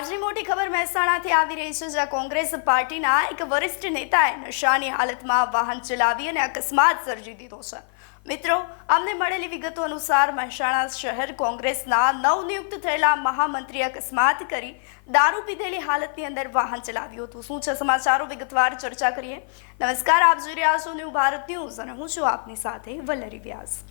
આજની મોટી ખબર મહેસાણાથી આવી રહી છે, જ્યાં કોંગ્રેસ પાર્ટીના એક વરિષ્ઠ નેતાએ નશાની હાલતમાં વાહન ચલાવી અને અકસ્માત સર્જી દીધો છે. મિત્રો, અમને મળેલી વિગતો અનુસાર મહેસાણા શહેર કોંગ્રેસના નવનિયુક્ત થયેલા મહામંત્રી અકસ્માત કરી દારૂ પીધેલી હાલતની અંદર વાહન ચલાવ્યું હતું. શું છે સમાચારો? વિગતવાર ચર્ચા કરીએ. નમસ્કાર, આપ જોઈ રહ્યા છો ન્યૂ ભારત ન્યૂઝ અને હું છું આપની સાથે વલરી વ્યાસ.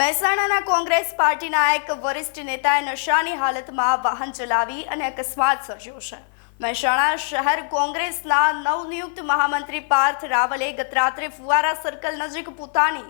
મહેસાણાના કોંગ્રેસ પાર્ટીના એક વરિષ્ઠ નેતાએ નશાની હાલતમાં વાહન ચલાવી અને અકસ્માત સર્જ્યો છે. મહેસાણા શહેર કોંગ્રેસના નવનિયુક્ત મહામંત્રી પાર્થ રાવલે ગતરાત્રે ફુવારા સર્કલ નજીક પોતાની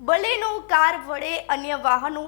બલેનો કાર વડે અન્ય વાહનો,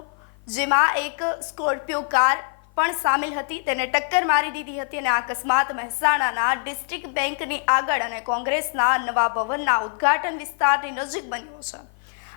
જેમાં એક સ્કોર્પિયો કાર પણ સામેલ હતી, તેને ટક્કર મારી દીધી હતી અને અકસ્માત મહેસાણાના ડિસ્ટ્રિક્ટ બેંકની આગળ અને કોંગ્રેસના નવા ભવનના ઉદ્ઘાટન વિસ્તારની નજીક બન્યો છે.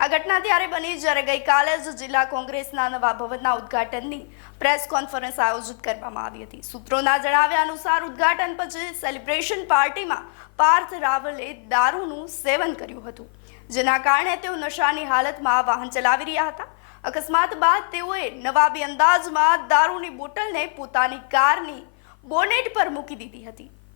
આ ઘટના ત્યારે બની જ્યારે ગઈકાલે જ જિલ્લા કોંગ્રેસના નવા ભવનના ઉદ્ઘાટનની પ્રેસ કોન્ફરન્સ આયોજિત કરવામાં આવી હતી. સૂત્રોના જણાવ્યા અનુસાર ઉદ્ઘાટન પછી સેલિબ્રેશન પાર્ટીમાં પાર્થ રાવલે દારૂનું સેવન કર્યું હતું. જેના કારણે તેઓ નશાની હાલતમાં વાહન ચલાવી રહ્યા હતા. અકસ્માત બાદ તેઓએ નવાબી અંદાજમાં દારૂની બોટલને પોતાની કારની બોનેટ પર મૂકી દીધી હતી.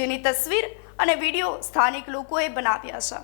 જેની તસવીર અને વીડિયો સ્થાનિક લોકોએ બનાવ્યા છે.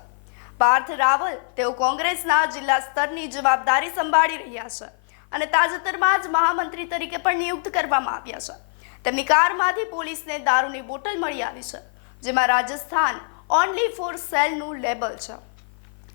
પાર્થ રાવલ તેઓ કોંગ્રેસના જિલ્લા સ્તરની જવાબદારી સંભાળી રહ્યા છે અને તાજેતરમાં જ મહામંત્રી તરીકે પણ નિયુક્ત કરવામાં આવ્યા છે. તેમની કારમાંથી પોલીસને દારૂની બોટલ મળી આવી છે, જેમાં રાજસ્થાન ઓનલી ફોર સેલનું લેબલ છે.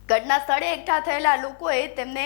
ઘટના સ્થળે એકઠા થયેલા લોકોએ તેમને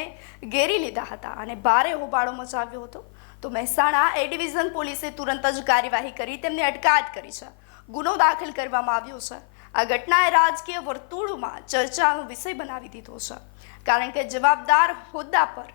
ઘેરી લીધા હતા અને ભારે હોબાળો મચાવ્યો હતો. તો મહેસાણા એ ડિવિઝન પોલીસે તુરંત જ કાર્યવાહી કરી તેમની અટકાયત કરી છે. ગુનો દાખલ કરવામાં આવ્યો છે આ ઘટનાએ રાજકીય વર્તુળોમાં ચર્ચાનો વિષય બનાવી દીધો છે. કારણ કે જવાબદાર હોદ્દા પર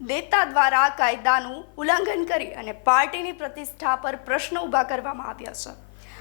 નેતા દ્વારા કાયદાનું ઉલ્લંઘન કરી અને પાર્ટીની પ્રતિષ્ઠા પર પ્રશ્નો ઊભા કરવામાં આવ્યા છે.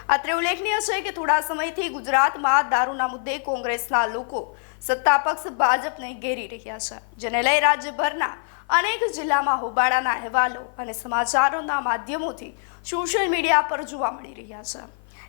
અત્રે ઉલ્લેખનીય છે કે થોડા સમયથી ગુજરાતમાં દારૂના મુદ્દે કોંગ્રેસના લોકો સત્તાપક્ષ ભાજપને ઘેરી રહ્યા છે, જેને લઈ રાજ્યભરના અનેક જિલ્લામાં હોબાળાના અહેવાલો અને સમાચારોના માધ્યમોથી સોશિયલ મીડિયા પર જોવા મળી રહ્યા છે.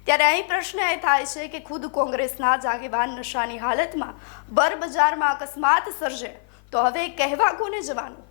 ત્યારે અહીં પ્રશ્ન એ થાય છે કે ખુદ કોંગ્રેસના જ આગેવાન નશાની હાલતમાં બર બજારમાં અકસ્માત સર્જે તો હવે કહેવા કોને જવાનું?